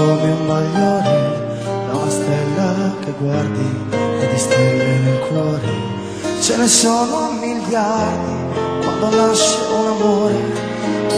come un bagliore da una stella che guardi e di stelle nel cuore. Ce ne sono miliardi quando nasce un amore,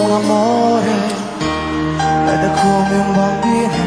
un amore. Ed è come un bambino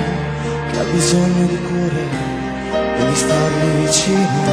che ha bisogno di cure devi stargli vicino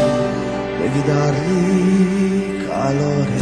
devi dargli calore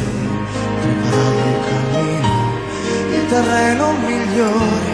preparargli il cammino il terreno migliore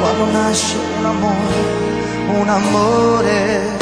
quando nasce un amore, un amore.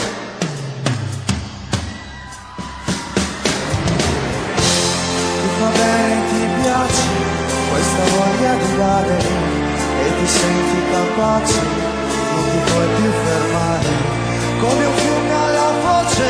Ti fa bene, ti piace questa voglia di dare e ti senti capace, non ti puoi più fermare, come un fiume alla voce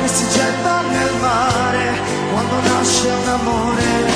che si getta nel mare quando nasce un amore,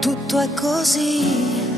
tutto è così.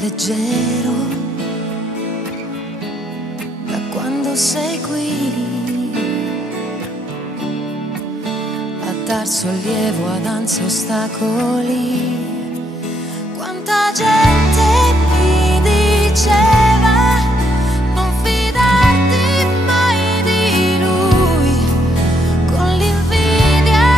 Leggero da quando sei qui. A dar sollievo ad anzi ostacoli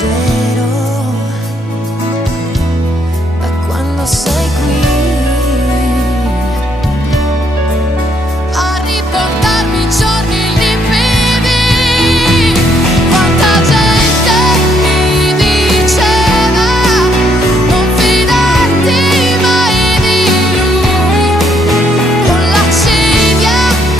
say